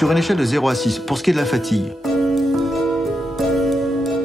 Sur une échelle de 0 à 6, pour ce qui est de la fatigue,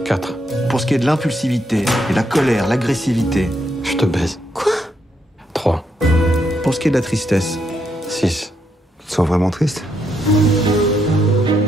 4. pour ce qui est de l'impulsivité, et la colère, l'agressivité, Je te baise. Quoi? 3. pour ce qui est de la tristesse, 6. Tu te sens vraiment triste?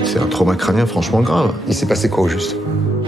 C'est un trauma crânien franchement grave. Il s'est passé quoi au juste?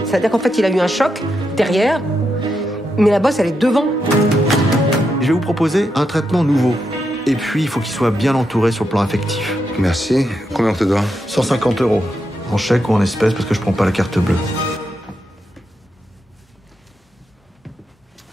C'est-à-dire qu'en fait, il a eu un choc derrière, mais la bosse, elle est devant. Je vais vous proposer un traitement nouveau. Et puis, il faut qu'il soit bien entouré sur le plan affectif. Merci. Combien on te doit 150 euros. En chèque ou en espèces parce que je prends pas la carte bleue.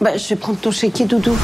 Bah, je vais prendre ton chéquier, Doudou.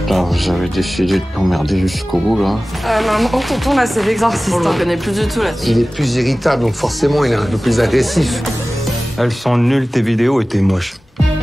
Putain, vous avez décidé de m'emmerder jusqu'au bout, là. Euh, maman, tonton, là, c'est l'exorciste. On le reconnaît plus du tout là. Il est plus irritable, donc forcément, il est un peu plus agressif. Elles sont nulles, tes vidéos, et t'es moche.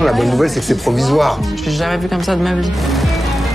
La bonne nouvelle, c'est que c'est provisoire. Je l'ai jamais vu comme ça de ma vie.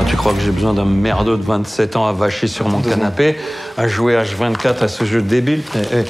Ah, tu crois que j'ai besoin d'un merdeux de 27 ans à vacher sur mon canapé, à jouer H24 à ce jeu débile? Eh, eh,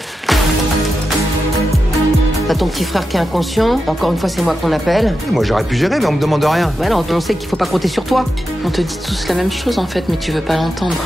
T'as ton petit frère qui est inconscient. Encore une fois, c'est moi qu'on appelle. Moi, j'aurais pu gérer, mais on me demande rien. Bah non, on sait qu'il faut pas compter sur toi. On te dit tous la même chose en fait, mais tu veux pas l'entendre.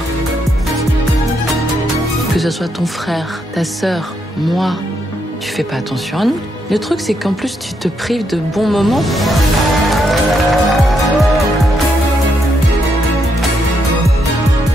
Que ce soit ton frère, ta sœur, moi, tu fais pas attention à nous. Le truc, c'est qu'en plus, tu te prives de bons moments.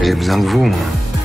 J'ai besoin de vous.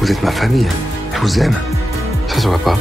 Vous êtes ma famille. Je vous aime. ça se voit pas.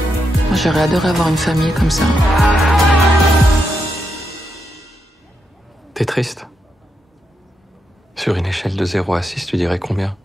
Moi, J'aurais adoré avoir une famille comme ça. T'es triste? Sur une échelle de 0 à 6, tu dirais combien?